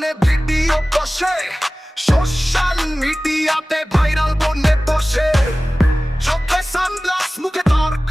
বনে ভিডিও বসে। সোশ্যাল মিডিয়াতে ভাইরাল বনে বসে। চোখে সানগ্লাস, মুখে তর্ক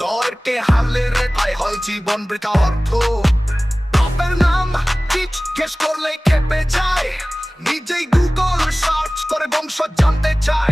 তর্কে হালে রে তাই হয় জীবন বৃথা অর্থ। বাপের নাম জিজ্ঞেস করলে খেপে যায়। নিজেই গুগল সার্চ করে বংশ জানতে চায়।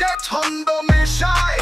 যে ছন্দ মেশায়,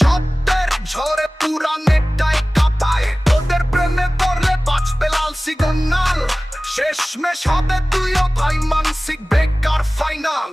শব্দের ঝরে পুরা নেকটাই কাঁপায়। ওদের প্রেমে পড়লে বাঁচবে লাল সিগন্যাল, শেষমেশ হবে তুইও ভাই মানসিক বেকার ফাইনাল।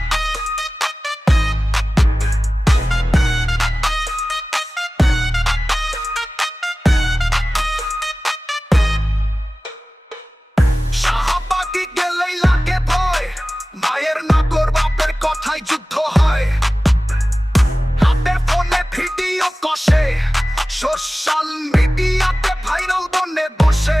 সোশ্যাল মিডিয়াতে ভাইরাল বনে বসে।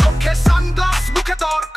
চোখে সানগ্লাস, মুখে তর্ক।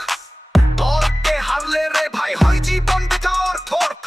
তর্কে হারলে রে ভাই, হয় জীবন বেকার থর্ক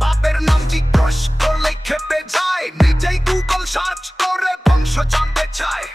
বাপের নাম জিজ্ঞেস করলে খেপে যায়? নিজেই গুগল সার্চ করে বংশ জানতে চায়।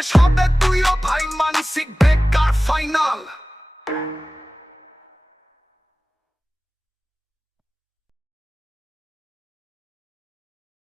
শেষ হবে তুইও ভাই মানসিক বেকার ফাইনাল